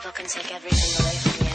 People can take everything away from you,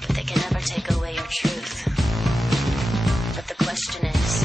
but they can never take away your truth. But the question is,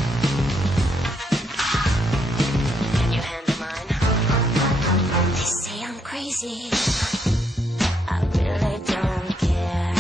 can you handle mine? They say I'm crazy. I really don't care.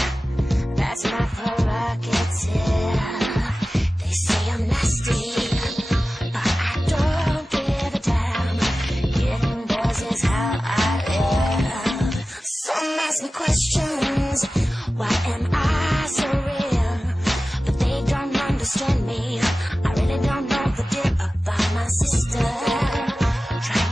That's my prerogative.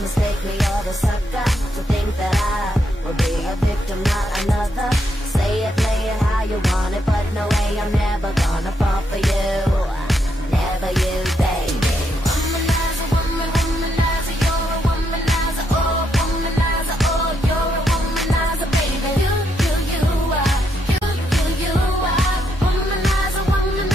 Mistake me, you're the sucker.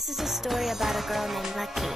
This is a story about a girl named Lucky.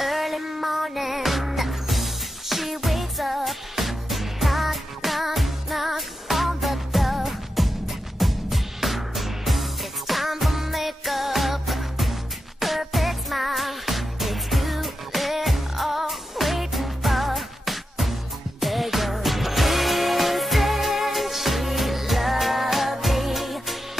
Early morning, she wakes up.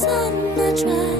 Time I try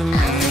a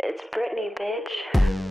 It's Britney, bitch.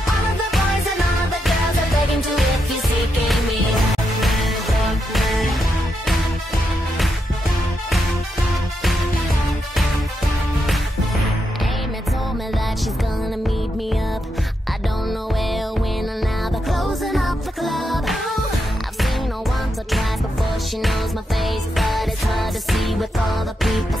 up. I don't know where or when or now, They're closing up the club. Oh, I've seen her once or twice before she knows my face, but it's hard to see with all the people.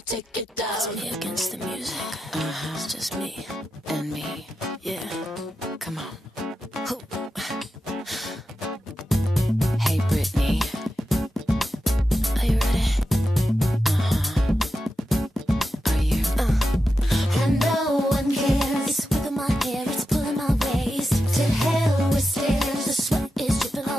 take it down. It's me against the music. Uh-huh. It's just me.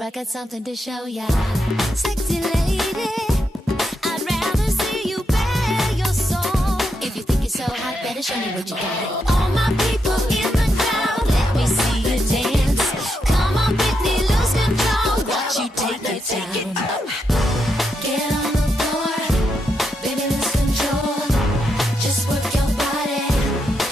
I got something to show ya. Sexy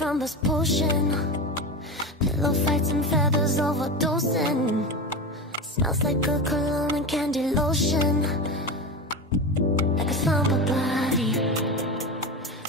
from this potion. Pillow fights and feathers overdosing. Smells like a cologne and candy lotion. Like a slumber body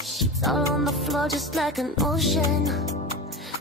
Sheets all on the floor just like an ocean.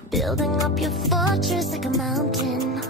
Building up your fortress like a mountain.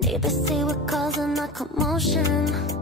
Neighbors say we're causing a commotion.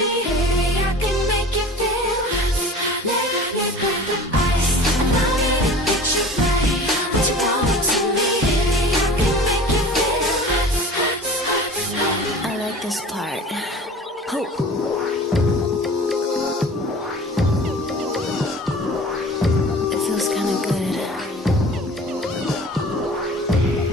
To me.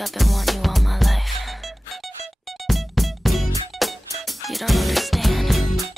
like I've been wanting you all my life. You don't understand.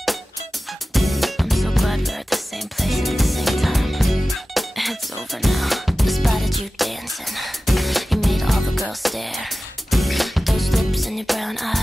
I'm so glad we're at the same place at the same time. It's over now. I spotted you dancing. You made all the girls stare. Those lips and your brown eyes.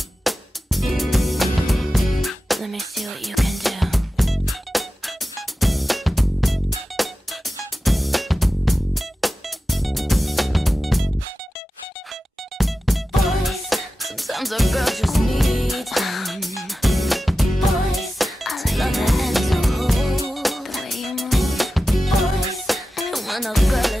kind of girl